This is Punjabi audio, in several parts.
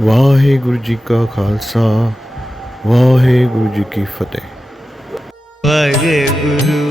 ਵਾਹਿਗੁਰੂ ਜੀ ਕਾ ਖਾਲਸਾ ਵਾਹਿਗੁਰੂ ਜੀ ਕੀ ਫਤਿਹ। ਵਾਹਿਗੁਰੂ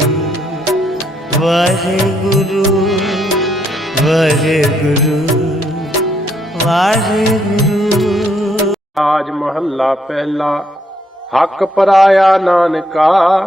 ਵਾਹਿਗੁਰੂ ਵਾਹਿਗੁਰੂ ਵਾਹਿਗੁਰੂ। ਆਜ ਮਹੱਲਾ ਪਹਿਲਾ ਹੱਕ ਪਰਾਇਆ ਨਾਨਕਾ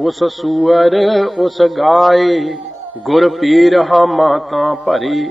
ਉਸ ਸੂਅਰ ਉਸ ਗਾਏ ਗੁਰ ਪੀਰ ਹਾਮਾ ਤਾਂ ਭਰੀ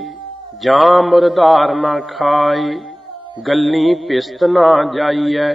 ਜਾਂ ਮੁਰਦਾਰ ਨਾ ਖਾਏ। ਗੱਲੀ ਪਿਸਤ ਨਾ ਜਾਈਐ,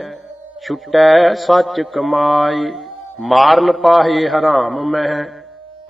ਛੁਟੈ ਸੱਚ ਕਮਾਈ ਮਾਰਨ ਪਾਹੇ ਹਰਾਮ ਮਹਿ,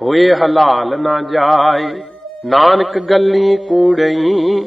ਹੋਏ ਹਲਾਲ ਨਾ ਜਾਏ। ਨਾਨਕ ਗੱਲੀ ਕੂੜਈ,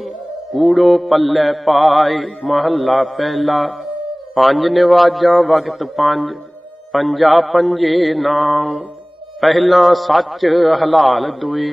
ਕੂੜੋ ਪੱਲੇ ਪਾਏ। ਮਹੱਲਾ ਪਹਿਲਾ, ਪੰਜ ਨਿਵਾਜਾਂ ਵਕਤ ਪੰਜ, ਪੰਜਾ ਪੰਜੇ ਨਾਮ ਪਹਿਲਾ ਸੱਚ ਹਲਾਲ ਦੁਏ,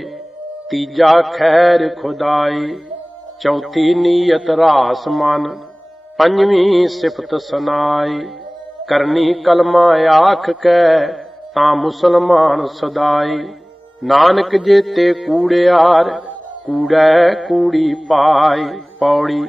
ਤੀਜਾ ਖੈਰ ਖੁਦਾਈ ਚੌਥੀ ਨੀਅਤ ਰਾਸ ਮਨ, ਪੰਜਵੀਂ ਸਿਫਤ ਸੁਨਾਈ ਕਰਨੀ ਕਲਮਾ ਆਖ ਕੈ, ਤਾਂ ਮੁਸਲਮਾਨ ਸਦਾਏ। ਨਾਨਕ ਜੇਤੇ ਕੂੜਿਆਰ ਕੂੜੈ ਕੂੜੀ ਪਾਈ ਪੌੜੀ,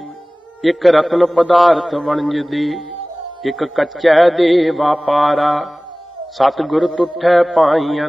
ਇੱਕ ਰਤਨ ਪਦਾਰਥ ਵਣਜ ਦੀ। ਇਕ ਕੱਚੈ ਦੇ ਵਾਪਾਰਾ ਸਤਿਗੁਰ ਤੁਠੈ ਪਾਈਆਂ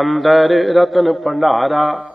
ਅੰਦਰ ਰਤਨ ਭੰਡਾਰਾ।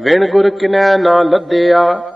ਵਿਣ ਗੁਰ ਕਿਨੈ ਨਾ ਲੱਦਿਆ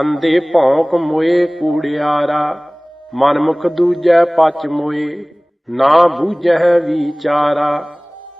ਅੰਦੇ ਭੌਂਕ ਮੋਏ ਕੂੜਿਆਰਾ, ਮਨਮੁਖ ਦੂਜੈ ਪਚ ਮੋਏ, ਨਾ ਬੂਝੈ ਵਿਚਾਰਾ।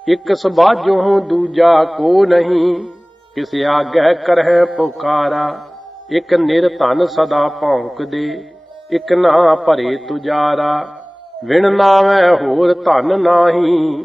ਇਕ ਸਬਾਜੋ ਦੂਜਾ ਕੋ ਨਹੀਂ, ਕਿਸ ਆਗੈ ਕਰਹਿ ਪੁਕਾਰਾ। ਇਕ ਨਿਰਧਨ ਸਦਾ ਭੌਂਕਦੇ ਇਕ ਨਾ ਭਰੇ ਤੁਜਾਰਾ। ਵਿਣ ਨਾਵੇਂ ਹੋਰ ਧਨ ਨਾਹੀ,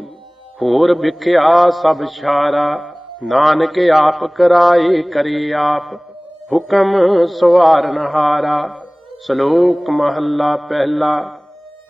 ਹੋਰ ਵਿਖਿਆ ਸਭ ਛਾਰਾ। ਨਾਨਕ ਆਪ ਕਰਾਏ ਕਰੇ ਆਪ ਹੁਕਮ ਸਵਾਰਨ ਹਾਰਾ ਸ਼ਲੋਕ ਮਹੱਲਾ ਪਹਿਲਾ,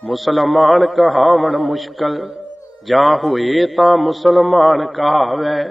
ਮੁਸਲਮਾਨ ਕਹਾਵਣ ਮੁਸ਼ਕਲ, ਜਾਂ ਹੋਏ ਤਾਂ ਮੁਸਲਮਾਨ ਕਹਾਵੇ,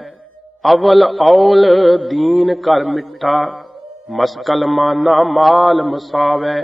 ਅਵਲ ਔਲ ਦੀਨ ਕਰ ਮਿੱਠਾ, ਮਸਕਲ ਮਾਨਾ ਮਾਲ ਮਸਾਵੇ,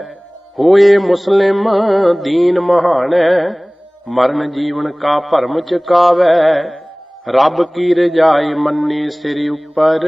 ਹੋਏ ਮੁਸਲਿਮ ਦੀਨ ਮਹਾਣੈ ਮਰਨ ਜੀਵਨ ਕਾ ਭਰਮ ਚੁਕਾਵੇ, ਰੱਬ ਕੀ ਰਜਾਈ ਮੰਨੇ ਸਿਰ ਉੱਪਰ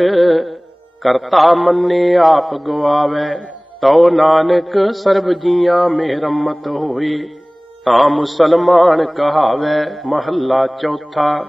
ਕਰਤਾ ਮੰਨੇ ਆਪ ਗਵਾਵੇ, ਤਉ ਨਾਨਕ ਸਰਬ ਜੀਆਂ ਮਿਹਰਮਤ ਹੋਈ ਤਾਂ ਮੁਸਲਮਾਨ ਕਹਾਵੇ, ਮਹੱਲਾ ਚੌਥਾ,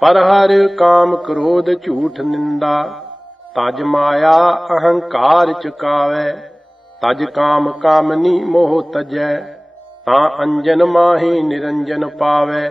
ਪਰ ਹਰ ਕਾਮ ਕ੍ਰੋਧ ਝੂਠ ਨਿੰਦਾ। ਤਜ ਮਾਇਆ ਅਹੰਕਾਰ ਚੁਕਾਵੇ, ਤਜ ਕਾਮ ਕਾਮਨੀ ਮੋਹ ਤਜੈ। ਤਾਂ ਅੰਜਨ ਮਾਹੀ ਨਿਰੰਜਨ ਪਾਵੇ,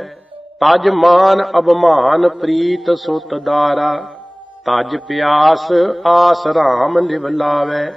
ਤਜ ਮਾਨ ਅਭਮਾਨ ਪ੍ਰੀਤ ਸੁਤ ਦਾਰਾ। ਤਜ ਪਿਆਸ ਆਸ ਰਾਮ ਲਿਵ ਲਾਵੇ।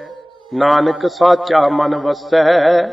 ਨਾਨਕ ਸਾਚਾ ਮਨ ਵਸੈ,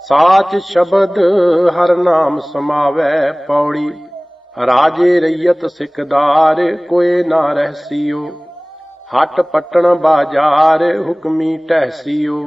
ਸਾਚ ਸ਼ਬਦ ਹਰ ਨਾਮ ਸਮਾਵੈ ਪੌੜੀ। ਰਾਜੇ ਰਈਅਤ ਸਿਕਦਾਰ ਕੋਏ ਨਾ ਰਹਿਸੀਓ ਹਟ ਪਟਣ ਬਾਜ਼ਾਰ, ਹੁਕਮੀ ਟਹਿਸੀਓ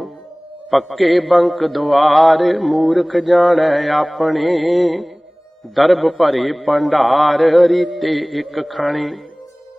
ਪੱਕੇ ਬੰਕ ਦੁਆਰ, ਮੂਰਖ ਜਾਣੈ ਆਪਣੇ। ਦਰਬ ਭਰੇ ਪੰਡਾਰ ਰੀਤੇ ਇੱਕ ਖਾਣੇ।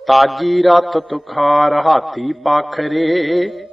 ਤਾਜੀ ਰਤ ਤੁਖਾਰ ਹਾਥੀ ਪਾਖਰੇ,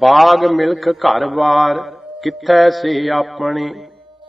ਬਾਗ ਮਿਲਖ ਘਰ-ਬਾਰ ਕਿੱਥੈ ਸੇ ਆਪਣੇ?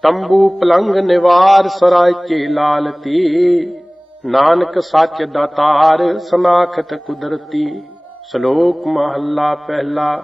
ਤੰਬੂ ਪਲੰਗ ਨਿਵਾਰ ਸਰਾਇਚੇ ਲਾਲਤੀ ਨਾਨਕ ਸੱਚ ਦਾਤਾਰ ਸਨਾਖਤ ਕੁਦਰਤੀ। ਸ਼ਲੋਕ ਮਹੱਲਾ ਪਹਿਲਾ,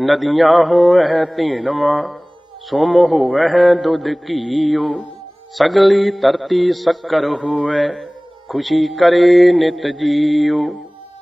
ਨਦੀਆਂ ਹੋਵਹਿ ਧੀਣਵਾ, ਸੁਮ ਹੋਵਹਿ ਦੁੱਧ ਘੀਓ, ਸਗਲੀ ਧਰਤੀ ਸ਼ੱਕਰ ਹੋਵੇ ਖੁਸ਼ੀ ਕਰੇ ਨਿਤ ਜੀਉ,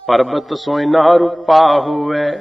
ਪਰਬਤ ਸੋਇਨਾ ਰੂਪਾ ਹੋਵੇ,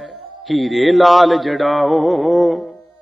ਹੀਰੇ ਲਾਲ ਜੜਾਓ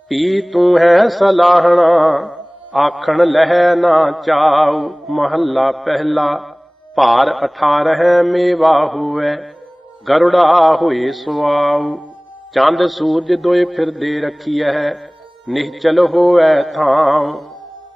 ਪੀ ਤੂੰ ਹੈ ਸਲਾਹਣਾ, ਆਖਣ ਲਹਿ ਨਾ ਚਾਉ, ਮਹੱਲਾ ਪਹਿਲਾ, ਭਾਰ 18 ਮੇਵਾ ਹੋਵੇ, ਗਰੁੜਾ ਹੋਏ ਸੁਆਉ, ਚੰਦ ਸੂਰਜ ਦੋਏ ਫਿਰਦੇ ਰਖੀਐ ਨਿਹਚਲ ਹੋਵੇ ਥਾਂ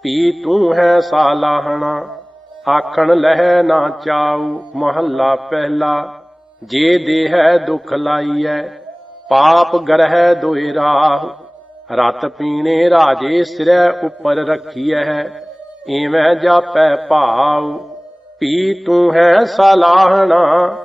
ਪੀ ਤੂੰ ਹੈ ਸਾਲਾਹਣਾ ਆਖਣ ਲਹਿ ਨਾ ਚਾਉ, ਮਹੱਲਾ ਪਹਿਲਾ। ਜੇ ਦੇਹ ਦੁਖ ਲਾਈਐ, ਪਾਪ ਗਰਹਿ ਦੋਇ ਰਾਹ। ਰਤ ਪੀਣੇ ਰਾਜੇ ਸਿਰੈ ਉੱਪਰ ਰੱਖੀਐ। ਏਵੇਂ ਜਾਪੈ ਭਾਉ ਪੀ ਤੂੰ ਹੈ ਸਲਾਹਣਾ।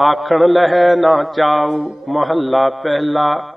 ਆਖਣ ਲਹਿ ਨਾ ਚਾਉ, ਮਹੱਲਾ ਪਹਿਲਾ।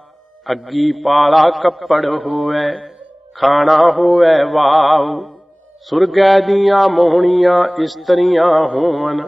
ਅੱਗੀ ਪਾਲਾ ਕੱਪੜ ਹੋਵੇ, ਖਾਣਾ ਹੋਵੇ ਵਾਉ। ਸੁਰਗੈ ਦੀਆਂ ਮੋਹਣੀਆਂ ਇਸਤਰੀਆਂ ਹੋਵਨ।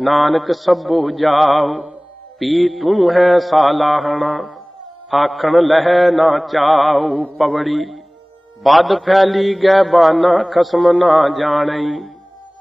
ਨਾਨਕ ਸਭੋ ਜਾਉ ਪੀ ਤੂੰ ਹੈ ਸਾਲਾਹਣਾ ਆਖਣ ਲਹਿ ਨਾ ਚਾਉ ਪਵੜੀ। ਬਦ ਫੈਲੀ ਗੈ ਬਾਨਾ, ਖਸਮ ਨਾ ਜਾਣਈ।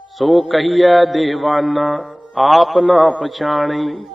ਸੋ ਕਹੀਐ ਦੇਵਾਨਾ, ਆਪ ਨਾ ਪਛਾਣੀ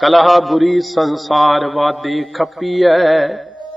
ਕਲਹ ਬੁਰੀ ਸੰਸਾਰ ਵਾਦੇ ਖੱਪੀਐ।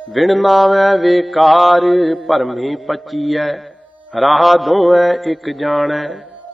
ਵਿਣ ਨਾਵੇਂ ਵੇਕਾਰ, ਭਰਮੇ ਪਚੀਐ। ਰਾਹ ਦੋਐ ਇੱਕ ਜਾਣੈ,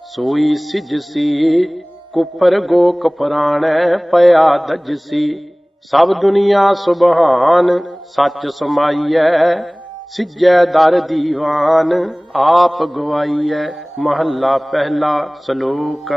ਸੋਈ ਸਿਜਸੀ ਕੁਫਰ ਗੋ ਕਫਰਾਣੈ ਪਿਆ ਦਜਸੀ ਸਭ ਦੁਨੀਆ ਸੁਭਾਨ, ਸੱਚ ਸਮਾਈਐ, ਸਿਜੈ ਦਰ ਦੀਵਾਨ, ਆਪ ਗਵਾਈਐ, ਮਹੱਲਾ ਪਹਿਲਾ ਸ਼ਲੋਕ।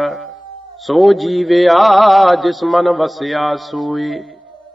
ਸੋ ਜੀਵਿਆ ਜਿਸ ਮਨ ਵਸਿਆ ਸੋਏ,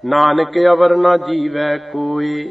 ਨਾਨਕ ਅਵਰ ਨਾ ਜੀਵੈ ਕੋਏ,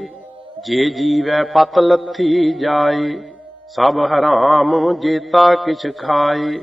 ਜੇ ਜੀਵੈ ਪਤ ਲੱਥੀ ਜਾਏ। ਸਭ ਹਰਾਮ ਜੇਤਾ ਕਿਛ ਖਾਏ।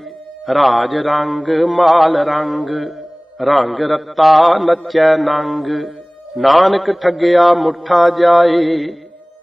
ਰਾਜ ਰੰਗ, ਮਾਲ ਰੰਗ ਰੰਗ ਰਤਾ ਨੱਚੈ ਨੰਗ। ਨਾਨਕ ਠੱਗਿਆ ਮੁੱਠਾ ਜਾਏ,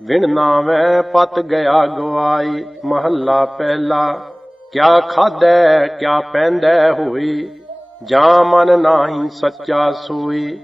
ਵਿਣ ਨਾਵੇਂ ਪਤ ਗਿਆ ਗਵਾਈ ਮਹੱਲਾ ਪਹਿਲਾ, ਕਿਆ ਖਾਦੈ ਕਿਆ ਪੈਂਦੈ ਹੋਏ। ਜਾਂ ਮਨ ਨਾਹੀ ਸੱਚਾ ਸੋਏ।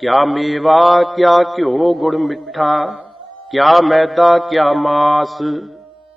ਕਿਆ ਮੇਵਾ, ਕਿਆ ਘਿਓ ਗੁੜ ਮਿੱਠਾ। ਕਿਆ ਮੈਦਾ, ਕਿਆ ਮਾਸ।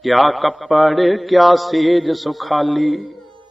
ਕਿਆ ਕੱਪੜ, ਕਿਆ ਸੇਜ ਸੁਖਾਲੀ,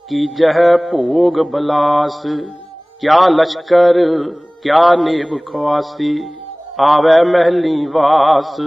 ਕੀ ਜਹ ਭੋਗ ਬਲਾਸ, ਕਿਆ ਲਸ਼ਕਰ, ਕਿਆ ਨੇਬ ਖਵਾਸੀ ਆਵੈ ਮਹਿਲੀ ਵਾਸ,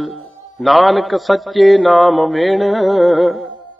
ਨਾਨਕ ਸੱਚੇ ਨਾਮ ਵੇਣ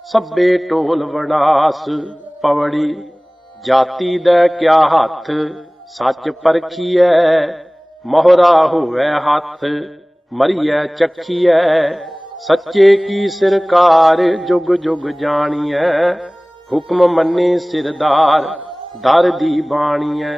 ਸੱਬੇ ਟੋਲ ਵਣਾਸ ਪਵੜੀ, ਜਾਤੀ ਦਾ ਕਿਆ ਹੱਥ, ਸੱਚ ਪਰਖੀਐ, ਮੋਹਰਾ ਹੋਵੇ ਹੱਥ, ਮਰੀਐ, ਚੱਖੀਐ ਸੱਚੇ ਕੀ ਸਰਕਾਰ ਜੁਗ ਜੁਗ ਜਾਣੀਐ? ਹੁਕਮ ਮੰਨੇ ਸਿਰਦਾਰ, ਦਰ ਦੀ ਬਾਣੀਐ।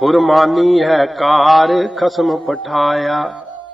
ਫੁਰਮਾਨੀ ਹੈ ਕਾਰ, ਖਸਮ ਪਠਾਇਆ।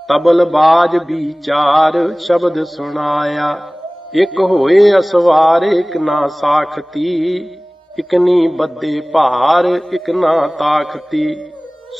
ਤਬਲ ਬਾਜ ਵਿਚਾਰ, ਸ਼ਬਦ ਸੁਣਾਇਆ। ਇਕ ਹੋਏ ਅਸਵਾਰ, ਇਕ ਨਾ ਸਾਖਤੀ। ਇਕ ਨੀ ਬੱਦੇ ਭਾਰ, ਇਕ ਨਾ ਤਾਖਤੀ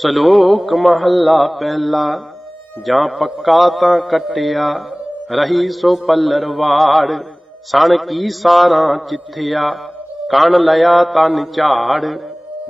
ਸ਼ਲੋਕ ਮਹੱਲਾ ਪਹਿਲਾ, ਜਾਂ ਪੱਕਾ ਤਾਂ ਕਟਿਆ। ਰਹੀ ਸੋ ਪੱਲਰ ਵਾੜ, ਸਣ ਕੀ ਸਾਰਾ ਚਿੱਥਿਆ, ਕਣ ਲਿਆ ਤਨ ਝਾੜ,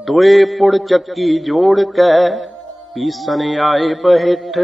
ਦੋਏ ਪੁੜ ਚੱਕੀ ਜੋੜ ਕੇ ਪੀਸਨ ਆਏ ਪਹਿਠ,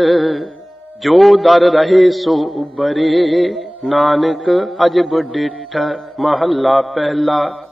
ਜੋ ਦਰ ਰਹੇ ਸੋ ਉਬਰੇ ਨਾਨਕ ਅਜਬ ਡਿਠ, ਮਹੱਲਾ ਪਹਿਲਾ,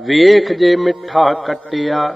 ਵੇਖ ਜੇ ਮਿੱਠਾ ਕਟਿਆ,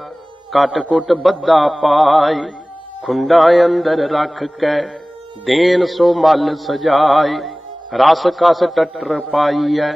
ਕਟ ਕੁੱਟ ਬੱਦਾ ਪਾਈ ਖੁੰਡਾ ਅੰਦਰ ਰੱਖ ਕੇ ਦੇਨ ਸੋ ਮਲ ਸਜਾਏ, ਰਸ ਕਸ ਟਟਰ ਪਾਈਐ,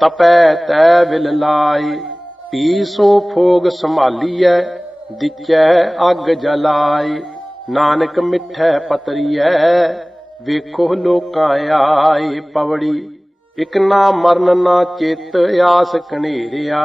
ਤਪੈ ਤੈ ਵਿਲ ਲਾਏ, ਪੀ ਸੋ ਫੋਗ ਸੰਭਾਲੀਐ, ਦਿਚੈ ਅੱਗ ਜਲਾਏ, ਨਾਨਕ ਮਿੱਠੈ ਪਤਰੀਐ, ਵੇਖੋ ਲੋਕਾਂ ਆਏ ਪਵੜੀ, ਇਕ ਨਾ ਮਰਨ ਨਾ ਚਿਤ ਆਸ ਕਨੇਰਿਆ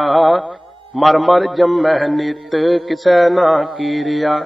ਮਰ ਮਰ ਜੰਮਹਿ ਨਿਤ ਕਿਸੈ ਨਾ ਕੀਰਿਆ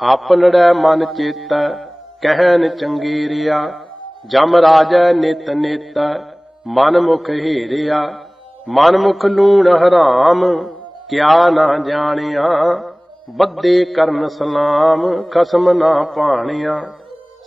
ਆਪਨੜੈ ਮਨ ਚਿਤ ਕਹਿਨ ਚੰਗੇਰਿਆ ਜਮ ਰਾਜੈ ਨਿਤ ਨਿਤ ਮਨ ਮੁਖ ਹੀਰਿਆ। ਮਨ ਮੁਖ ਲੂਣ ਹਰਾਮ, ਕਿਆ ਨਾ ਜਾਣਿਆ ਬੱਦੇ ਕਰਨ ਸਲਾਮ, ਖਸਮ ਨਾ ਪਾਣਿਆ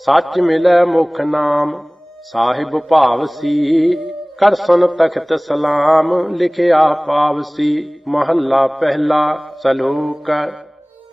ਸੱਚ ਮਿਲੈ ਮੁਖ ਨਾਮ, ਸਾਹਿਬ ਭਾਵਸੀ ਕਰਸਨ ਤਖਤ ਸਲਾਮ, ਲਿਖਿਆ ਪਾਵਸੀ ਮਹੱਲਾ ਪਹਿਲਾ ਸਲੋਕ।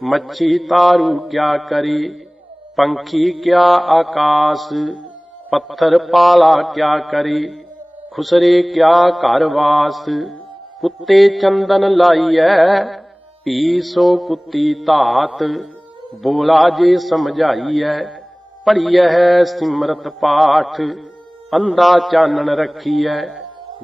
ਮੱਛੀ ਤਾਰੂ ਕਿਆ ਕਰੀ ਪੰਖੀ ਕਿਆ ਆਕਾਸ, ਪੱਥਰ ਪਾਲਾ ਕਿਆ ਕਰੇ, ਖੁਸਰੇ ਕਿਆ ਘਰ ਵਾਸ, ਕੁੱਤੇ ਚੰਦਨ ਲਾਈਐ ਪੀ ਸੋ ਕੁੱਤੀ ਧਾਤ, ਬੋਲਾ ਜੇ ਸਮਝਾਈਐ ਪੜੀਐ ਹੈ ਸਿਮਰਤ ਪਾਠ ਅੰਦਾ ਚਾਨਣ ਰੱਖੀਐ,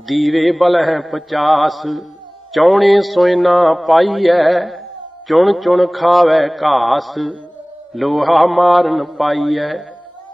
ਦੀਵੇ ਬਲ ਹੈ 50 ਚੌਣੇ ਸੋਇਨਾ ਪਾਈਐ, ਚੁਣ ਚੁਣ ਖਾਵੇ ਘਾਸ ਲੋਹਾ ਮਾਰਨ ਪਾਈਐ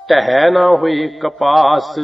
ਟਹਿ ਨਾ ਹੋਏ ਕਪਾਸ।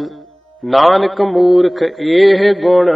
ਨਾਨਕ ਮੂਰਖ ਇਹ ਗੁਣ,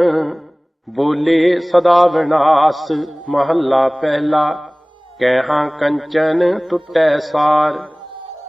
ਬੋਲੇ ਸਦਾ ਵਿਨਾਸ਼। ਮਹੱਲਾ ਪਹਿਲਾ ਕਹਿਹਾਂ ਕੰਚਨ ਟੁੱਟੈ ਸਾਰ।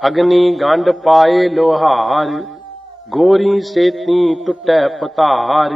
ਅਗਨੀ ਗੰਢ ਪਾਏ ਲੋਹਾਰ, ਗੋਰੀ ਸੇਤੀ ਟੁੱਟੈ ਪਤਾਰ।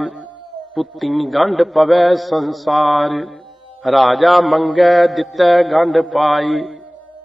ਪੁੱਤੀ ਗੰਢ ਪਵੈ ਸੰਸਾਰ, ਰਾਜਾ ਮੰਗੈ ਦਿੱਤੈ ਗੰਢ ਪਾਈ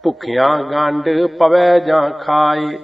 ਭੁਖਿਆਂ ਗੰਢ ਪਵੈ ਜਾਂ ਖਾਏ,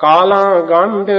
ਕਾਲਾਂ ਗੰਢ,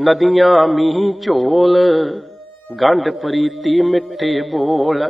ਨਦੀਆਂ ਮੀਂਹ ਝੋਲ, ਗੰਢ ਪ੍ਰੀਤੀ ਮਿੱਠੇ ਬੋਲ,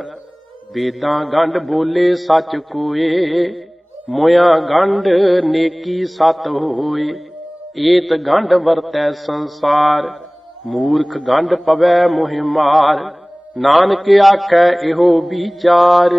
ਵੇਦਾਂ ਗੰਢ ਬੋਲੇ ਸੱਚ ਕੋਏ, ਮੋਇਆ ਗੰਢ ਨੇਕੀ ਸਤ ਹੋਏ, ਏਤ ਗੰਢ ਵਰਤੈ ਸੰਸਾਰ, ਮੂਰਖ ਗੰਢ ਪਵੈ ਮੋਹਿ ਮਾਰ, ਨਾਨਕ ਆਖੈ ਇਹੋ ਵਿਚਾਰ।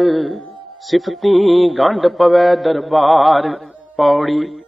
ਸਿਫਤੀ ਗੰਢ ਪਵੈ ਦਰਬਾਰ, ਪੌੜੀ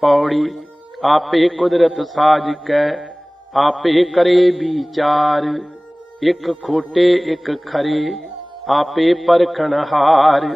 ਪੌੜੀ, ਆਪੇ ਕੁਦਰਤ ਸਾਜ ਕੈ, ਆਪੇ ਕਰੇ ਵਿਚਾਰ। ਇੱਕ ਖੋਟੇ, ਇੱਕ ਖਰੇ, ਆਪੇ ਪਰਖਣ ਹਾਰ।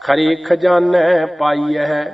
ਖਰੇ ਖਜ਼ਾਨੈ ਪਾਈਐ,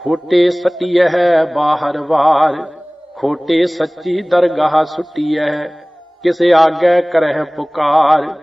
ਖੋਟੇ ਸਟੀਐ ਬਾਹਰ ਵਾਰ। ਖੋਟੇ ਸੱਚੀ ਦਰਗਾਹ ਸੁਟੀਐ, ਕਿਸ ਆਗੇ ਕਰਹਿ ਪੁਕਾਰ।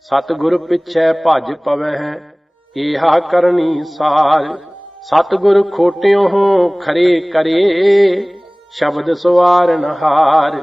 ਸਤਿਗੁਰ ਪਿਛੈ ਭਜ ਪਵਹਿ ਏਹਾ ਕਰਨੀ ਸਾਰ। ਸਤਿਗੁਰ ਖੋਟਿਓ ਖਰੇ ਕਰੇ, ਸ਼ਬਦ ਸਵਾਰਨ ਹਾਰ।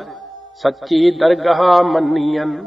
ਸੱਚੀ ਦਰਗਾਹ ਮੰਨੀਐਨ,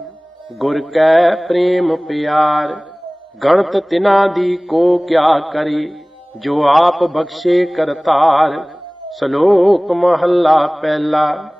ਗੁਰ ਕੈ ਪ੍ਰੇਮ ਪਿਆਰ। ਗਣਤ ਤਿਨਾ ਦੀ ਕੋ ਕਿਆ ਕਰੇ, ਜੋ ਆਪ ਬਖਸ਼ੇ ਕਰਤਾਰ। ਸ਼ਲੋਕ ਮਹੱਲਾ ਪਹਿਲਾ,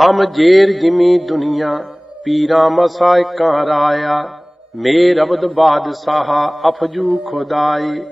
ਹਮ ਜੇਰ ਜਿਮੀ ਦੁਨੀਆ, ਪੀਰਾਂ ਮਸਾਇਕਾਂ ਰਾਇਆ। ਮੇਰ ਅਬਦ ਬਾਦਸ਼ਾਹ ਅਫਜੂ ਖੁਦਾਈ,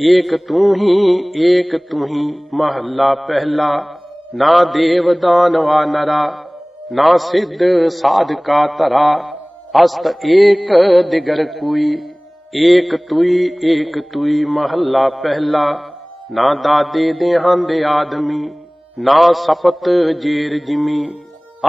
ਏਕ ਤੂੰ ਹੀ, ਏਕ ਤੂੰ ਹੀ ਮਹੱਲਾ ਪਹਿਲਾ। ਨਾ ਦੇਵ ਦਾਨਵਾ ਨਰਾ, ਨਾ ਸਿੱਧ ਸਾਧਕਾ ਧਰਾ। ਅਸਤ ਏਕ ਦਿਗਰ ਕੋਈ, ਏਕ ਤੁਈ ਏਕ ਤੁਈ ਮਹੱਲਾ ਪਹਿਲਾ। ਨਾ ਦਾਦੇ ਦੇਹਾਂ ਦੇ ਆਦਮੀ, ਨਾ ਸਪਤ ਜੇਰ ਜਿਮੀ।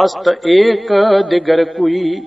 ਅਸਤ ਏਕ ਦਿਗਰ ਕੋਈ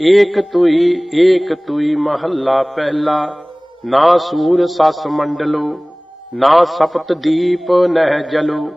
ਏਕ ਤੁਈ ਏਕ ਤੁਈ ਮਹੱਲਾ ਪਹਿਲਾ। ਨਾ ਸੂਰ ਸਸ ਮੰਡਲੋ, ਨਾ ਸਪਤ ਦੀਪ ਨਹਿ ਜਲੋ।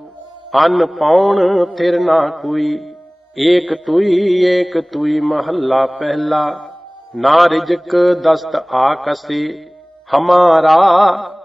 ਅਨ ਪਾਉਣ ਥਿਰ ਨਾ ਕੋਈ, ਏਕ ਤੁਈ ਏਕ ਤੁਈ ਮਹੱਲਾ ਪਹਿਲਾ। ਨਾ ਰਿਜਕ ਦਸਤ ਆਕਸੇ ਹਮਾਰਾ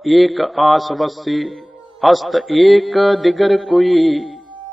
ਏਕ ਆਸ ਵਸੇ। ਅਸਤ ਏਕ ਦਿਗਰ ਕੋਈ,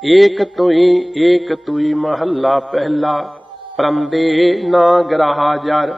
ਏਕ ਤੁਈ ਏਕ ਤੁਈ ਮਹੱਲਾ ਪਹਿਲਾ। ਪ੍ਰੰਦੇ ਨਾ ਗਰਾਹਾ ਜਰ,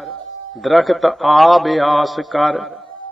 ਦਰਖਤ ਆਬ ਆਸ ਕਰ।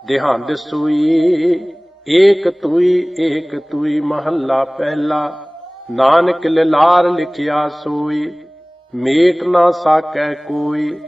ਦਿਹੰਦ ਸੂਈ, ਏਕ ਤੁਈ ਏਕ ਤੁਈ ਮਹੱਲਾ ਪਹਿਲਾ। ਨਾਨਕ ਲਿਲਾਰ ਲਿਖਿਆ ਸੋਈ, ਮੇਟ ਨਾ ਸਾਕੈ ਕੋਈ।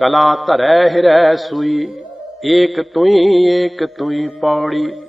ਕਲਾ ਧਰੈ ਹਿਰੈ ਸੂਈ, ਏਕ ਤੁਈ ਏਕ ਤੁਈ ਪੌੜੀ।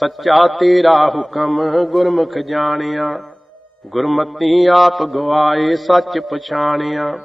ਸੱਚਾ ਤੇਰਾ ਹੁਕਮ ਗੁਰਮੁਖ ਜਾਣਿਆ। ਗੁਰਮਤੀ ਆਪ ਗਵਾਏ ਸੱਚ ਪਛਾਣਿਆ।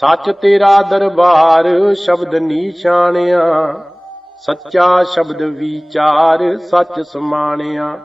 ਸੱਚ ਤੇਰਾ ਦਰਬਾਰ ਸ਼ਬਦ ਨੀਸ਼ਾਨਿਆ ਸੱਚਾ ਸ਼ਬਦ ਵਿਚਾਰ ਸੱਚ ਸਮਾਣਿਆ।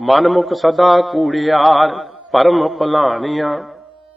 ਮਨਮੁਖ ਸਦਾ ਕੂੜਿਆਰ ਪਰਮ ਭਲਾਣਿਆ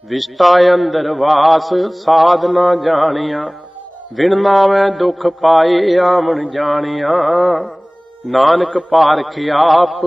ਵਿਸ਼ਤਾ ਅੰਦਰ ਵਾਸ ਸਾਧਨਾ ਜਾਣਿਆ। ਵਿਣ ਨਾਵੇਂ ਦੁਖ ਪਾਏ ਆਵਣ ਜਾਣਿਆ, ਨਾਨਕ ਪਾਰਖ ਆਪ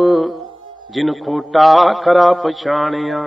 ਜਿਨ ਖੋਟਾ ਖਰਾ ਪਛਾਣਿਆ।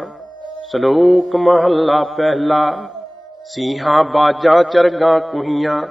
ਸ਼ਲੋਕ ਮਹੱਲਾ ਪਹਿਲਾ ਸੀਹਾਂ ਬਾਜਾਂ ਚਰਗਾਂ ਕੁਹੀਆਂ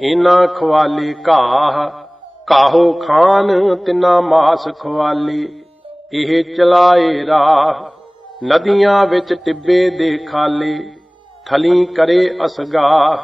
ਇਨਾ ਖਵਾਲੇ ਘਾਹ। ਕਾਹੋ ਖਾਨ, ਤਿਨਾ ਮਾਸ ਖਵਾਲੇ, ਇਹ ਚਲਾਏ ਰਾਹ। ਨਦੀਆਂ ਵਿੱਚ ਟਿੱਬੇ ਦੇ ਖਾਲੇ, ਥਲੀ ਕਰੇ ਅਸਗਾਹ।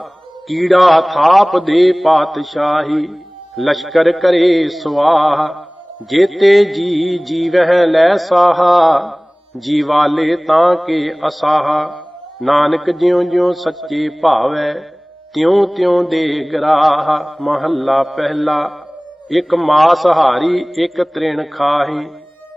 ਕੀੜਾ ਥਾਪ ਦੇ ਪਾਤਸ਼ਾਹੀ, ਲਸ਼ਕਰ ਕਰੇ ਸਵਾਹ। ਜੇਤੇ ਜੀ ਜੀਵਹਿ ਲੈ ਸਾਹਾ, ਜੀਵਾਲੇ ਤਾਂ ਕੇ ਅਸਾਹਾ। ਨਾਨਕ ਜਿਉ ਜਿਉ ਸੱਚੇ ਭਾਵੈ, ਤਿਉ ਤਿਉ ਦੇ ਗਰਾਹ ਮਹੱਲਾ ਪਹਿਲਾ। ਇਕ ਮਾਸ ਹਾਰੀ, ਇਕ ਤ੍ਰਿਣ ਖਾਹੀ,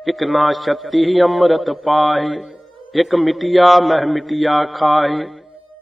ਇਕ ਨਾ ਛਤੀ ਅੰਮ੍ਰਿਤ ਪਾਹੇ, ਇਕ ਮਿਟਿਆ ਮਹਿ ਮਿਟਿਆ ਖਾਹੇ,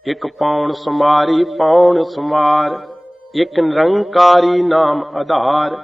ਇਕ ਪੌਣ ਸੁਮਾਰੀ ਪੌਣ ਸੁਮਾਰ, ਇਕ ਨਿਰੰਕਾਰੀ ਨਾਮ ਆਧਾਰ।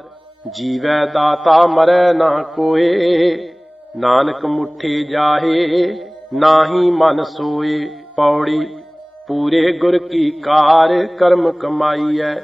ਜੀਵੈ ਦਾਤਾ ਮਰੈ ਨਾ ਕੋਏ, ਨਾਨਕ ਮੁਠੇ ਜਾਹੇ, ਨਾਹੀ ਮਨ ਸੋਏ। ਪੌੜੀ, ਪੂਰੇ ਗੁਰ ਕੀ ਕਾਰ ਕਰਮ ਕਮਾਈਐ।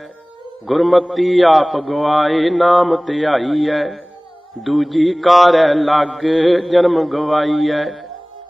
ਗੁਰਮਤੀ ਆਪ ਗਵਾਏ, ਨਾਮ ਧਿਆਈਐ। ਦੂਜੀ ਕਾਰੈ ਲੱਗ, ਜਨਮ ਗਵਾਈਐ।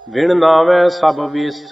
ਵਿਣ ਨਾਵੇਂ ਸਭ ਵਿਸ,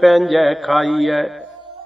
ਪੈਂਜੈ ਖਾਈਐ।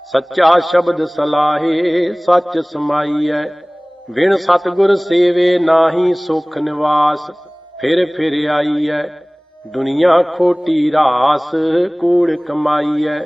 ਸੱਚਾ ਸ਼ਬਦ ਸਲਾਹੇ, ਸੱਚ ਸਮਾਈਐ। ਵਿਣ ਸਤਗੁਰ ਸੇਵੇ, ਨਾਹੀ ਸੁਖ ਨਿਵਾਸ, ਫਿਰ ਫਿਰ ਆਈਐ। ਦੁਨੀਆ ਖੋਟੀ ਰਾਸ, ਕੂੜ ਕਮਾਈਐ।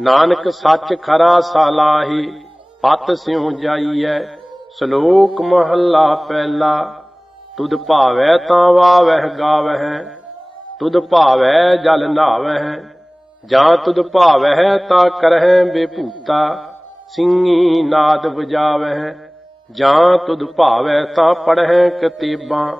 ਨਾਨਕ ਸੱਚ ਖਰਾ ਸਾਲਾਹੀ, ਪਤ ਸਿਉ ਜਾਈਐ। ਸ਼ਲੋਕ ਮਹੱਲਾ ਪਹਿਲਾ, ਤੁਧ ਭਾਵੈ ਤਾਂ ਵਾਵਹਿ ਗਾਵਹਿ, ਤੁਧ ਭਾਵੈ ਜਲ ਨਾਵਹਿ। ਜਾਂ ਤੁਧ ਭਾਵੈ ਤਾਂ ਕਰਹਿ ਬੇਭੂਤਾ ਸਿੰਘੀ ਨਾਦ ਵਜਾਵਹਿ। ਜਾਂ ਤੁਧ ਭਾਵੈ ਤਾਂ ਪੜਹਿ ਕਤੇਬਾਂ,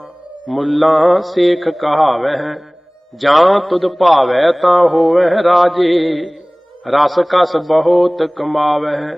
ਮੁੱਲਾ ਸੇਖ ਕਹਾਵਹਿ। ਜਾਂ ਤੁਧ ਭਾਵੈ ਤਾਂ ਹੋਵੈ ਰਾਜੇ, ਰਸ ਕਸ ਬਹੁਤ ਕਮਾਵਹਿ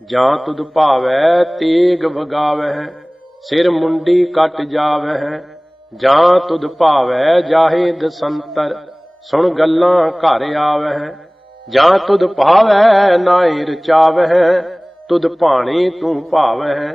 ਜਾਂ ਤੁਧ ਭਾਵੈ ਤੇਗ ਵਗਾਵੈ, ਸਿਰ ਮੁੰਡੀ ਕੱਟ ਜਾਵਹਿ ਜਾਂ ਤੁਧ ਭਾਵੈ ਜਾਹੇ ਦਸੰਤਰ, ਸੁਣ ਗੱਲਾਂ ਘਰ ਆਵੈ, ਜਾਂ ਤੁਧ ਭਾਵੈ ਨਾਇ ਰਚਾਵਹਿ ਤੁਧ ਭਾਣੇ ਤੂੰ ਭਾਵਹਿ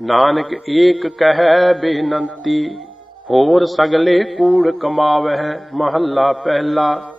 ਨਾਨਕ ਏਕ ਕਹਿ ਬੇਨੰਤੀ। ਹੋਰ ਸਗਲੇ ਕੂੜ ਕਮਾਵਹਿ ਮਹੱਲਾ ਪਹਿਲਾ।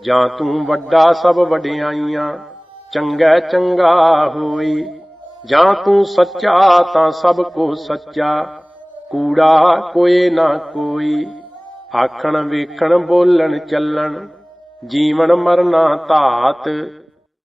ਜਾਂ ਤੂੰ ਵੱਡਾ ਸਭ ਵਡਿਆਈਆਂ, ਚੰਗਾ ਚੰਗਾ ਹੋਈ। ਜਾਂ ਤੂੰ ਸੱਚਾ ਤਾਂ ਸਭ ਕੋ ਸੱਚਾ, ਕੂੜਾ ਕੋਏ ਨਾ ਕੋਈ। ਆਖਣ ਵੇਖਣ ਬੋਲਣ ਚੱਲਣ, ਜੀਵਨ ਮਰਨਾ ਧਾਤ।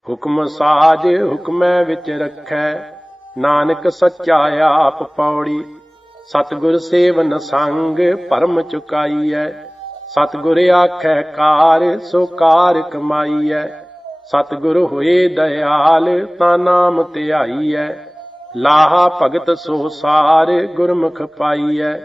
ਹੁਕਮ ਸਾਜ ਹੁਕਮੈ ਵਿੱਚ ਰੱਖੈ, ਨਾਨਕ ਸੱਚਾ ਆਪ ਪੌੜੀ। ਸਤਿਗੁਰ ਸੇਵਨ ਸੰਗ ਪਰਮ ਚੁਕਾਈਐ। ਸਤਿਗੁਰ ਆਖੈ ਕਾਰ, ਸੋ ਕਾਰ ਕਮਾਈਐ। ਸਤਿਗੁਰ ਹੋਏ ਦਇਆਲ, ਤਾਂ ਨਾਮ ਧਿਆਈਐ। ਲਾਹਾ ਭਗਤ ਸੋ ਸਾਰ, ਗੁਰਮੁਖ ਪਾਈਐ।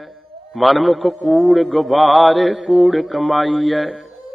ਮਨਮੁਖ ਕੂੜ ਗੁਬਾਰ, ਕੂੜ ਕਮਾਈਐ।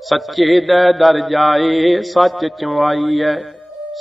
ਸੱਚੇ ਦੇ ਦਰ ਜਾਏ, ਸੱਚ ਚੁਆਈਐ।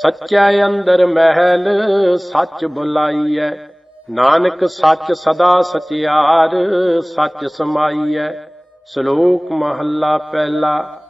ਸੱਚੈ ਅੰਦਰ ਮਹਿਲ, ਸੱਚ ਬੁਲਾਈਐ। ਨਾਨਕ ਸੱਚ ਸਦਾ ਸਚਿਆਰ, ਸੱਚ ਸਮਾਈਐ। ਸ਼ਲੋਕ ਮਹੱਲਾ ਪਹਿਲਾ,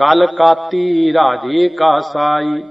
ਕਲ ਕਾਤੀ ਰਾਜੇ ਕਾ ਸਾਈ।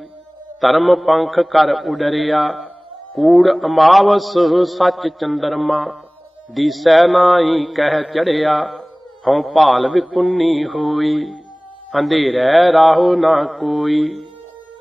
ਧਰਮ ਪੰਖ ਕਰ ਉਡਰਿਆ, ਕੂੜ ਅਮਾਵਸ ਸੱਚ ਚੰਦਰਮਾ। ਦੀਸੈ ਨਾਹੀ ਕਹਿ ਚੜਿਆ, ਹਉ ਭਾਲ ਵਿਕੁੰਨੀ ਹੋਈ। ਅੰਧੇਰੈ ਰਾਹੋ ਨਾ ਕੋਈ,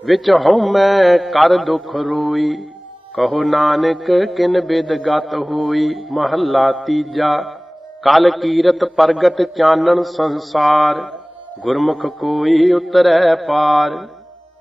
ਵਿੱਚ ਹਉ ਮੈਂ ਕਰ ਦੁਖ ਰੋਈ। ਕਹੋ ਨਾਨਕ, ਕਿਨ ਬਿਦ ਗਤ ਹੋਈ, ਮਹੱਲਾ ਤੀਜਾ। ਕਲ ਕੀਰਤ ਪ੍ਰਗਟ ਚਾਨਣ ਸੰਸਾਰ, ਗੁਰਮੁਖ ਕੋਈ ਉਤਰੈ ਪਾਰ।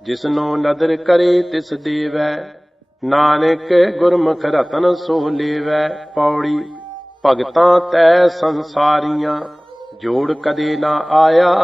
ਜਿਸਨੋ ਨਦਰ ਕਰੇ, ਤਿਸ ਦੇਵੈ। ਨਾਨਕ, ਗੁਰਮੁਖ ਰਤਨ ਸੋ ਲੇਵੈ, ਪੌੜੀ। ਭਗਤਾਂ ਤੈ ਸੰਸਾਰੀਆਂ, ਜੋੜ ਕਦੇ ਨਾ ਆਇਆ।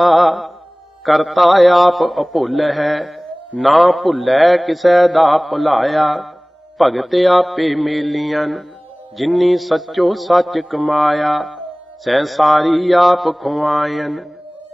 ਕਰਤਾ ਆਪ ਅਭੁੱਲ ਹੈ, ਨਾ ਭੁੱਲੈ ਕਿਸੈ ਦਾ ਭੁਲਾਇਆ। ਭਗਤ ਆਪੇ ਮੇਲੀਆਂ ਜਿਨੀ ਸੱਚੋ ਸੱਚ ਕਮਾਇਆ ਸੈਸਾਰੀ ਆਪ ਖੁਆਇਨ,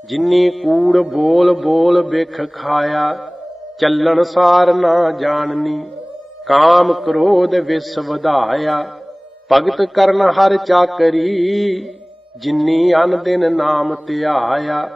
ਜਿਨੀ ਕੂੜ ਬੋਲ ਬੋਲ ਬਿਖ ਖਾਇਆ, ਚੱਲਣ ਸਾਰ ਨਾ ਜਾਣਨੀ, ਕਾਮ ਕ੍ਰੋਧ ਵਿਸ ਵਧਾਇਆ, ਭਗਤ ਕਰਨ ਹਰ ਚਾਕਰੀ, ਜਿਨੀ ਅਨ ਦਿਨ ਨਾਮ ਧਿਆਇਆ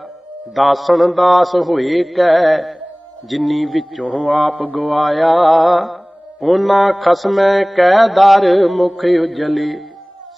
ਦਾਸਨ ਦਾਸ ਹੋਏ ਕੈ, ਜਿਨੀ ਵਿੱਚੋਂ ਆਪ ਗਵਾਇਆ। ਉਹਨਾਂ ਖਸਮੈ ਕਹਿ ਦਰ ਮੁਖ ਉਜਲੇ,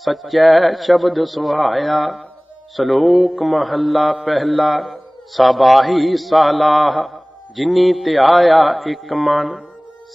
ਸਚੈ ਸ਼ਬਦ ਸੁਹਾਇਆ, ਸ਼ਲੋਕ ਮਹੱਲਾ ਪਹਿਲਾ, ਸਬਾਹੀ ਸਾਲਾਹ, ਜਿਨੀ ਧਿਆਇਆ ਇਕ ਮਨ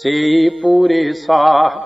ਸੇ ਪੂਰੇ ਸਾਹ,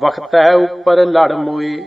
ਵਖਤੈ ਉਪਰ ਲੜ ਮੋਏ,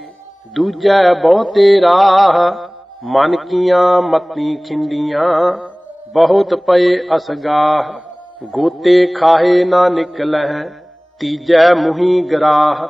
ਦੂਜੈ ਬਹੁਤੇ ਰਾਹ, ਮਨ ਕੀਆਂ ਮਤੀ ਖਿੰਡੀਆਂ, ਬਹੁਤ ਪਏ ਅਸਗਾਹ, ਗੋਤੇ ਖਾਹੇ ਨਾ ਨਿਕਲਹਿ ਤੀਜੈ ਮੁਹੀ ਗਰਾਹ,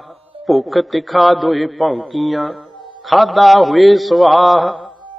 ਭੁੱਖ ਤਿਖਾ ਦੋਏ ਭੌਂਕੀਆਂ ਖਾਦਾ ਹੋਏ ਸਵਾਹ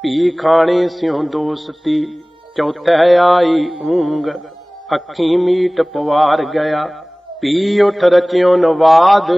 ਪੀ ਖਾਣੇ ਸਿਉ ਦੋਸਤੀ, ਚੌਥੈ ਆਈ ਊਂਗ, ਅੱਖੀ ਮੀਟ ਪਵਾਰ ਗਿਆ ਪੀ ਉਠ ਰਚਿਓ ਨਵਾਦ,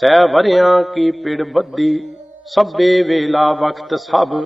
ਸਹਿ ਵਰਿਆਂ ਕੀ ਪਿੜ ਬੱਦੀ ਸਭੇ ਵੇਲਾ ਵਕਤ ਸਭ,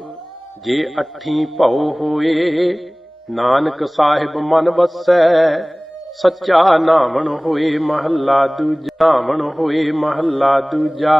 ਜੇ ਅੱਠੀ ਭਉ ਹੋਏ, ਨਾਨਕ ਸਾਹਿਬ ਮਨ ਵਸੈ ਸੱਚਾ ਨਾਵਣ ਹੋਏ ਮਹੱਲਾ ਦੂਜਾ, ਨਾਵਣ ਹੋਏ ਮਹੱਲਾ ਦੂਜਾ।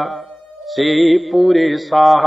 ਸੇ ਪੂਰੇ ਸਾਹ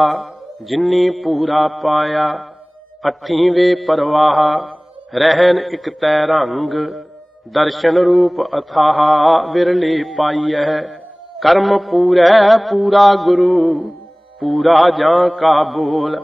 ਜਿੰਨੀ ਪੂਰਾ ਪਾਇਆ ਅੱਠੀ ਵੇ ਪਰਵਾਹ ਰਹਿਨ ਇਕ ਤੈ ਰੰਗ, ਦਰਸ਼ਨ ਰੂਪ ਅਥਾਹ ਵਿਰਲੇ ਪਾਈਐ। ਕਰਮ ਪੂਰੈ ਪੂਰਾ ਗੁਰੂ, ਪੂਰਾ ਜਾਂ ਕਾ ਬੋਲ,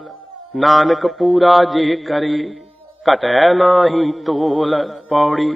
ਨਾਨਕ ਪੂਰਾ ਜੇ ਕਰੇ, ਘਟੈ ਨਾਹੀ ਤੋਲ, ਪੌੜੀ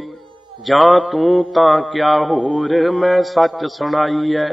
ਜਾਂ ਤੂੰ ਤਾਂ ਕਿਆ ਹੋਰ ਮੈਂ ਸੱਚ ਸੁਣਾਈਐ?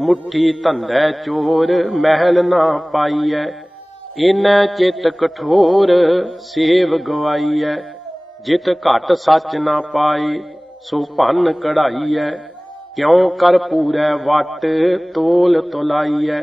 ਮੁੱਠੀ ਧੰਦੈ ਚੋਰ, ਮਹਿਲ ਨਾ ਪਾਈਐ। ਇਨੈ ਚਿਤ ਕਠੋਰ, ਸੇਵ ਗਵਾਈਐ। ਜਿਤ ਘਟ ਸੱਚ ਨਾ ਪਾਏ, ਸੋ ਭੰਨ ਕਢਾਈਐ। ਕਿਉ ਕਰ ਪੂਰੈ ਵਟ, ਤੋਲ ਤੁਲਾਈਐ।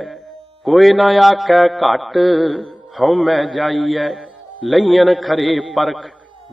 ਕੋਈ ਨਾ ਆਖੈ ਘਟ ਹਉ ਮੈਂ ਜਾਈਐ। ਲਈਨ ਖਰੇ ਪਰਖ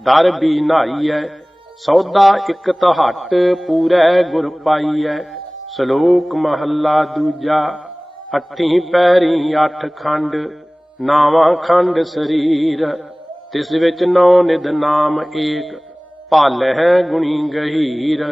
ਦਰ ਵੀ ਨਾਈਐ। ਸੌਦਾ ਇਕ ਤਹਟ ਪੂਰੈ ਗੁਰ ਪਾਈਐ, ਸ਼ਲੋਕ ਮਹੱਲਾ ਦੂਜਾ, ਅੱਠੀ ਪੈਰੀ ਅੱਠ ਖੰਡ, ਨਾਵਾਂ ਖੰਡ ਸਰੀਰ, ਤਿਸ ਵਿੱਚ ਨੌ ਨਿਦ ਨਾਮ ਏਕ, ਭਾਲਹਿ ਗੁਣੀ ਗਹੀਰ,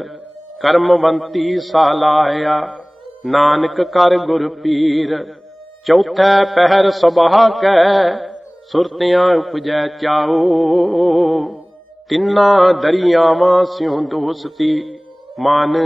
ਕਰਮਵੰਤੀ ਸਾਲਾਇਆ ਨਾਨਕ ਕਰ ਗੁਰ ਪੀਰ, ਚੌਥੈ ਪਹਿਰ ਸਬਾਹ ਕੈ, ਸੁਰਤਿਆਂ ਉਪਜੈ ਚਾਓ ਤਿੰਨਾ ਦਰਿਆਵਾਂ ਸਿਉ ਦੋਸਤੀ, ਮਨ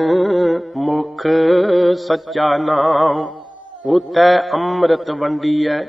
ਮੁਖ ਸੱਚਾ ਨਾਮ ਉਤੈ ਅੰਮ੍ਰਿਤ ਵੰਡੀਐ,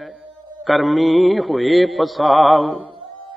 ਕਰਮੀ ਹੋਏ ਪਸਾਉ।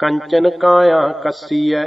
ਕੰਚਨ ਕਾਇਆ ਕੱਸੀਐ,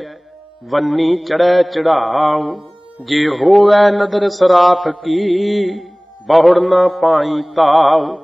ਵੰਨੀ ਚੜੈ ਚੜਾਉ ਜੇ ਹੋਵੈ ਨਦਰ ਸਰਾਫ ਕੀ, ਬਹੁੜ ਨਾ ਪਾਈ ਤਾਉ।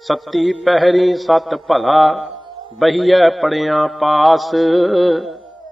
ਸੱਤੀ ਪਹਿਰੀ ਸਤ ਭਲਾ, ਬਹੀਐ ਪੜਿਆ ਪਾਸ।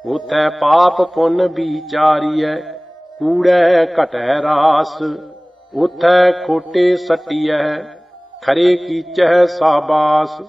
ਉਤੈ ਪਾਪ ਪੁੰਨ ਵਿਚਾਰੀਐ, ਕੂੜੈ ਘਟੈ ਰਾਸ। ਉਥੈ ਖੋਟੇ ਸਟੀਐ, ਖਰੇ ਕੀਚੈ ਸਾਬਾਸ।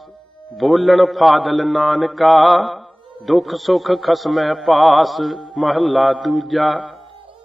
ਬੋਲਣ ਫਾਦਲ ਨਾਨਕਾ, ਦੁਖ ਸੁਖ ਖਸਮੈ ਪਾਸ। ਮਹੱਲਾ ਦੂਜਾ,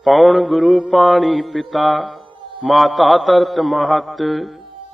ਪੌਣ ਗੁਰੂ ਪਾਣੀ ਪਿਤਾ। ਮਾਤਾ ਤਰਤ ਮਹਤ,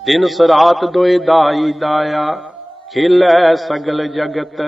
ਦਿਨ ਸਰਾਤ ਦੋਇ ਦਾਈ ਦਾਇਆ। ਖੇਲੈ ਸਗਲ ਜਗਤ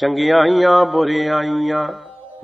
ਚੰਗਿਆਈਆਂ ਬੁਰਿਆਈਆਂ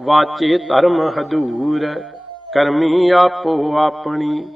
ਵਾਚੇ ਧਰਮ ਹਦੂਰ, ਕਰਮੀ ਆਪੋ ਆਪਣੀ।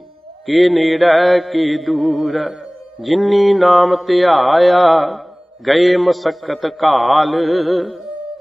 ਕੇ ਨੇੜੈ, ਕੇ ਦੂਰ, ਜਿਨੀ ਨਾਮ ਧਿਆਇਆ ਗਏ ਮਸਕਤ ਕਾਲ।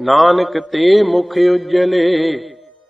ਨਾਨਕ ਤੇ ਮੁਖ ਉਜਲੇ,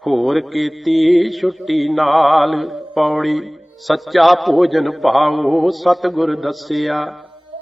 ਹੋਰ ਕੀਤੀ ਛੁੱਟੀ ਨਾਲ। ਪੌੜੀ ਸੱਚਾ ਭੋਜਨ ਪਾਓ, ਸਤਿਗੁਰ ਦੱਸਿਆ।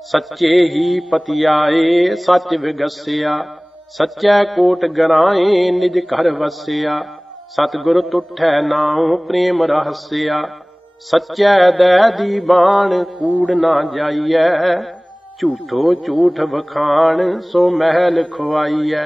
ਸੱਚੇ ਹੀ ਪਤਿਆਏ, ਸੱਚ ਵਿਗਸਿਆ। ਸੱਚੈ ਕੋਟ ਗਰਾਏ ਨਿਜ ਘਰ ਵਸਿਆ, ਸਤਿਗੁਰ ਤੁਠੈ ਨਾਉ ਪ੍ਰੇਮ ਰਹਸਿਆ। ਸੱਚੈ ਦੈ ਦੀ ਬਾਣ ਕੂੜ ਨਾ ਜਾਈਐ, ਝੂਠੋ ਝੂਠ ਵਖਾਣ ਸੋ ਮਹਿਲ ਖੁਆਈਐ।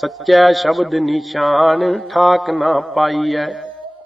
ਸੱਚੈ ਸ਼ਬਦ ਨਿਸ਼ਾਨ ਠਾਕ ਨਾ ਪਾਈਐ,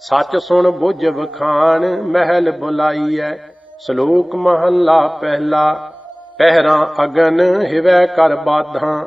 ਸੱਚ ਸੁਣ ਬੁਝ ਵਖਾਣ ਮਹਿਲ ਬੁਲਾਈਐ। ਸ਼ਲੋਕ ਮਹੱਲਾ ਪਹਿਲਾ, ਪਹਿਰਾ ਅਗਨ ਹਿਵੈ ਕਰ ਬਾਧਾਂ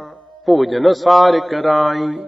ਭੋਜਨ ਸਾਰ ਕਰਾਈ।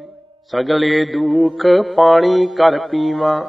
ਸਗਲੇ ਦੁਖ ਪਾਣੀ ਕਰ ਪੀਵਾਂ,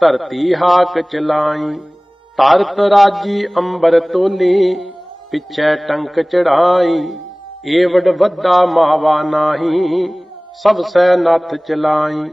ਧਰਤੀ ਹਾਕ ਚਲਾਈ। ਤਰਤ ਰਾਜੀ ਅੰਬਰ ਤੋਲੀ, ਪਿਛੈ ਟੰਕ ਚੜਾਈ। ਏਵਡ ਵੱਡਾ ਮਾਵਾ ਨਾਹੀ, ਸਭ ਸੈ ਨੱਥ ਚਲਾਈ।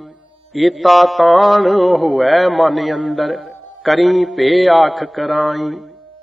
ਏਤਾ ਤਾਣ ਹੋਐ ਮਨ ਅੰਦਰ, ਕਰੀ ਪੇ ਆਖ ਕਰਾਈ।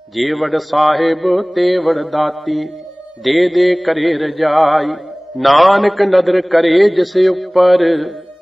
ਜੇਵੜ ਸਾਹਿਬ ਤੇਵੜ ਦਾਤੀ, ਦੇ ਦੇ ਕਰੇ ਰਜਾਈ। ਨਾਨਕ ਨਦਰ ਕਰੇ ਜਿਸ ਉੱਪਰ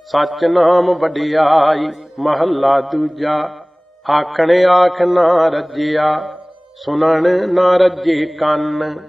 ਸਚ ਨਾਮ ਵਡਿਆਈ, ਮਹੱਲਾ ਦੂਜਾ। ਆਖਣ ਆਖ ਨਾ ਰੱਜਿਆ, ਸੁਣਨ ਨਾ ਰੱਜੇ ਕੰਨ।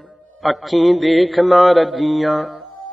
ਅੱਖੀਂ ਦੇਖ ਨਾ ਰੱਜੀਆਂ,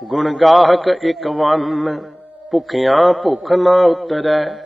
ਗੁਣ ਗਾਹਕ ਇਕ ਵੰਨ। ਭੁਖਿਆਂ ਭੁਖ ਨਾ ਉਤਰੈ,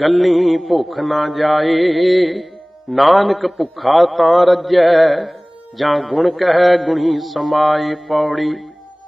ਗੱਲੀ ਭੁਖ ਨਾ ਜਾਏ। ਨਾਨਕ ਭੁਖਾ ਤਾਂ ਰੱਜੈ, ਜਾਂ ਗੁਣ ਕਹੈ ਗੁਣੀ ਸਮਾਏ ਪੌੜੀ।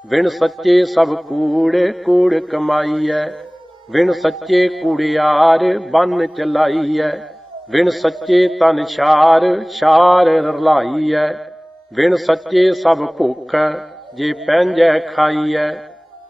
ਵਿਣ ਸੱਚੇ ਸਭ ਕੂੜੇ, ਕੂੜ ਕਮਾਈਐ। ਵਿਣ ਸੱਚੇ ਕੂੜਿਆਰ, ਬੰਨ ਚਲਾਈਐ। ਵਿਣ ਸੱਚੇ ਤਨ ਛਾਰ ਛਾਰ ਰਲਾਈਐ। ਵਿਣ ਸੱਚੇ ਸਭ ਭੁੱਖ, ਜੇ ਪੈਂਜੈ ਖਾਈਐ।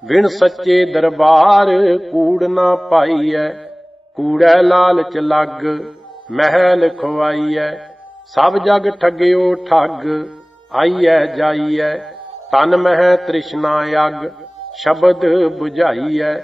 ਵਿਣ ਸੱਚੇ ਦਰਬਾਰ, ਕੂੜ ਨਾ ਪਾਈਐ। ਕੂੜੈ ਲਾਲਚ ਲੱਗ, ਮਹਿਲ ਖਵਾਈਐ ਸਭ ਜਗ ਠੱਗਿਓ ਠੱਗ, ਆਈਐ ਜਾਈਐ। ਤਨ ਮਹਿ ਤ੍ਰਿਸ਼ਨਾ ਅਗ ਸ਼ਬਦ 부ਝਾਈਐ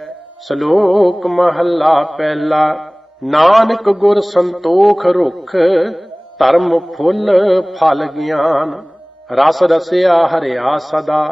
ਸ਼ਲੋਕ ਮਹੱਲਾ ਪਹਿਲਾ, ਨਾਨਕ ਗੁਰ ਸੰਤੋਖ ਰੁਖ, ਧਰਮ ਫੁੱਲ ਫਲ ਗਿਆਨ, ਰਸ ਰਸਿਆ ਹਰਿਆ ਸਦਾ,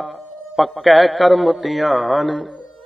ਪੱਕੈ ਕਰਮ ਧਿਆਨ,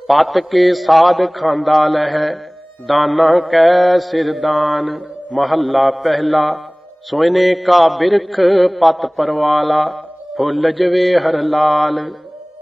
ਪਤ ਕੇ ਸਾਧ ਖਾਂਦਾ ਲਹਿ, ਦਾਨਾ ਕੈ ਸਿਰ ਦਾਨ, ਮਹੱਲਾ ਪਹਿਲਾ, ਸੋਇਨੇ ਕਾ ਬਿਰਖ ਪਤ ਪਰਵਾਲਾ ਫੁੱਲ ਜਵੇ ਹਰ ਲਾਲ,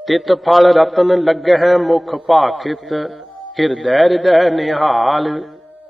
ਤਿਤ ਫਲ ਰਤਨ ਲੱਗਹਿ ਮੁਖ ਭਾਖਿਤ, ਹਿਰਦੈ ਹਿਰਦੈ ਨਿਹਾਲ।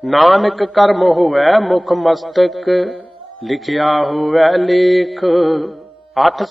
ਨਾਨਕ ਕਰਮ ਹੋਵੈ ਮੁਖ ਮਸਤਕ, ਲਿਖਿਆ ਹੋਵੈ ਲੇਖ। ਅਠ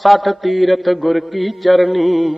ਤੀਰਥ ਗੁਰ ਕੀ ਚਰਨੀ,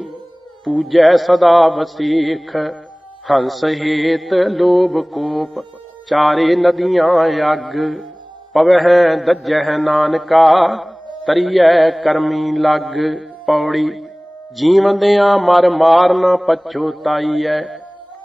ਪੂਜੈ ਸਦਾ ਵਸੇਖ। ਹੰਸ ਹੇਤ ਲੋਭ ਕੋਪ, ਚਾਰੇ ਨਦੀਆਂ ਅਗ, ਪਵਹਿ ਦੱਜਹਿ ਨਾਨਕਾ। ਤਰੀਐ ਕਰਮੀ ਲੱਗ ਪੌੜੀ। ਜੀਵੰਦਿਆਂ ਮਰ ਮਾਰ ਨਾ ਪਛੋਤਾਈਐ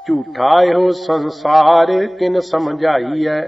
ਝੂਠਾ ਇਹੋ ਸੰਸਾਰ ਕਿਨ ਸਮਝਾਈਐ।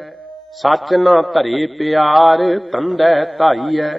ਸੱਚ ਨਾ ਧਰੇ ਪਿਆਰ, ਤੰਦੈ ਧਾਈਐ।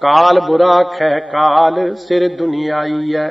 ਕਾਲ ਬੁਰਾ ਖੈ ਕਾਲ, ਸਿਰ ਦੁਨਿਆਈਐ।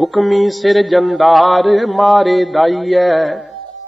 ਹੁਕਮੀ ਸਿਰ ਜੰਦਾਰ, ਮਾਰੇ ਦਾਈਐ।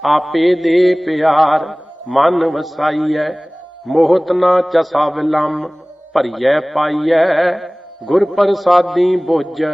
ਆਪੇ ਦੇ ਪਿਆਰ, ਮਨ ਵਸਾਈਐ। ਮੋਹਤ ਨਾ ਚਸਾ ਵਿਲੰਮ ਭਰੀਐ, ਪਾਈਐ, ਗੁਰ ਪ੍ਰਸਾਦੀ ਬੁੱਝ,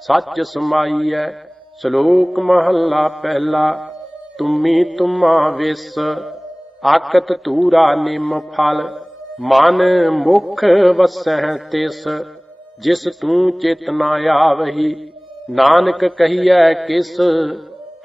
ਸੱਚ ਸਮਾਈਐ। ਸ਼ਲੋਕ ਮਹੱਲਾ ਪਹਿਲਾ, ਤੁਮੀ ਤੁਮਾ ਵਿਸ ਆਕਤ ਤੂਰਾ ਨਿਮ ਫਲ, ਮਨ ਮੁਖ ਵਸਹਿ ਤਿਸ। ਜਿਸ ਤੂੰ ਚੇਤਨਾ ਆਵਹੀ, ਨਾਨਕ ਕਹੀਐ ਕਿਸ,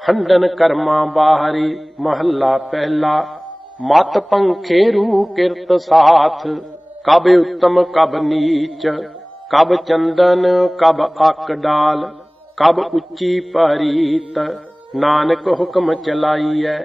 ਹੰਡਨ ਕਰਮਾ ਬਾਹਰੀ। ਮਹੱਲਾ ਪਹਿਲਾ, ਮਤ ਪੰਖੇਰੂ ਕਿਰਤ ਸਾਥ ਕਬ ਉੱਤਮ, ਕਬ ਨੀਚ, ਕਬ ਚੰਦਨ, ਕਬ ਅਕ ਡਾਲ, ਕਬ ਉੱਚੀ ਪਰੀਤ ਨਾਨਕ ਹੁਕਮ ਚਲਾਈਐ,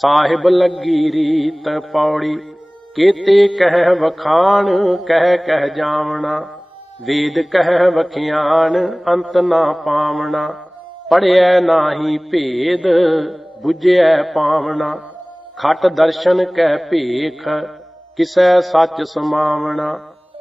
ਸਾਹਿਬ ਲੱਗੀ ਰੀਤ ਪੌੜੀ, ਕੀਤੇ ਕਹਿ ਵਖਾਣ, ਕਹਿ ਕਹਿ ਜਾਵਣਾ, ਵੇਦ ਕਹਿ ਵਖਿਆਣ, ਅੰਤ ਨਾ ਪਾਵਣਾ ਪੜਿਐ ਨਾਹੀ ਭੇਦ 부ਝਿਐ ਪਾਵਣਾ, ਖਟ ਦਰਸ਼ਨ ਕਹਿ ਭੇਖ ਕਿਸੈ ਸੱਚ ਸਮਾਵਣਾ,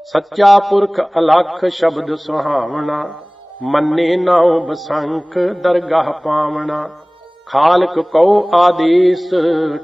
ਸੱਚਾ ਪੁਰਖ ਅਲਖ ਸ਼ਬਦ ਸੁਹਾਵਣਾ, ਮੰਨੇ ਨਾਉ ਬਸੰਖ ਦਰਗਾਹ ਪਾਵਣਾ, ਖਾਲਕ ਕਉ ਆਦੇਸ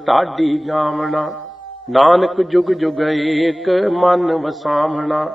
ਢਾਡੀ ਗਾਵਣਾ ਨਾਨਕ ਜੁਗ ਜੁਗ ਏਕ ਮਨ ਵਸਾਵਣਾ,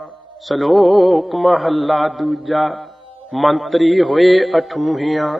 ਸ਼ਲੋਕ ਮਹੱਲਾ ਦੂਜਾ, ਮੰਤਰੀ ਹੋਏ ਅਠੂਹਿਆਂ,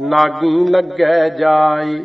ਨਾਗੀ ਲੱਗੈ ਜਾਏ,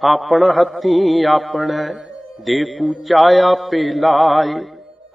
ਆਪਣ ਹੱਥੀ ਆਪਣੈ ਦੇ ਕੂਚਾ ਆਪੇ ਲਾਏ,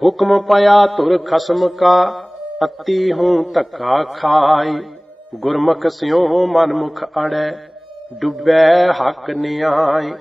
ਹੁਕਮ ਪਿਆ ਤੁਰ ਖਸਮ ਕਾ, ਅਤੀ ਹੂੰ ਧੱਕਾ ਖਾਏ। ਗੁਰਮੁਖ ਸਿਉ ਮਨਮੁਖ ਅੜੈ, ਡੁੱਬੈ ਹੱਕ ਨਿਆਏ।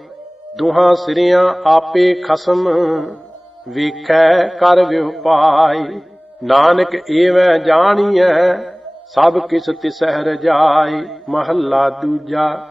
ਦੁਹਾਂ ਸਿਰਿਆਂ ਆਪੇ ਖਸਮ, ਵੇਖੈ ਕਰ ਵਿਉਪਾਈ ਨਾਨਕ ਏਵੈ ਜਾਣੀਐ, ਸਭ ਕਿਸ ਤਿਸਹਿ ਰਜਾਈ ਮਹੱਲਾ ਦੂਜਾ